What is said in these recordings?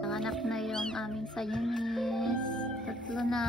Nanganak na yung aming Siamese. Tatlo na.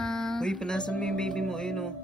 Uy, panasan mo yung baby mo. Ayun o.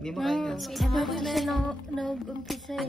Hindi makahinga. Kasi na nag-umpisa eh.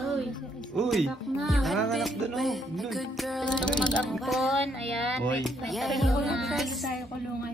Uy, Uy! anak na. Nanganganak doon o. Gusto mag-ampon. Ayan. Boy. May Siamese.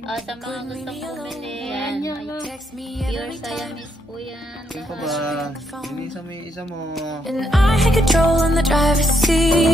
Oh, sa mga gustong bumili. Ayan. Pure Siamese po yan. Pa ba? Inisa mo yung isa mo. And I had control in the driver's seat.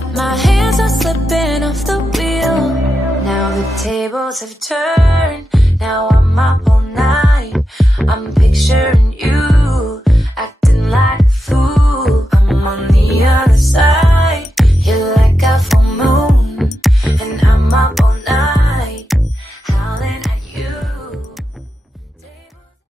But my hands are slipping off the wheel. Now the tables have turned. Now I'm up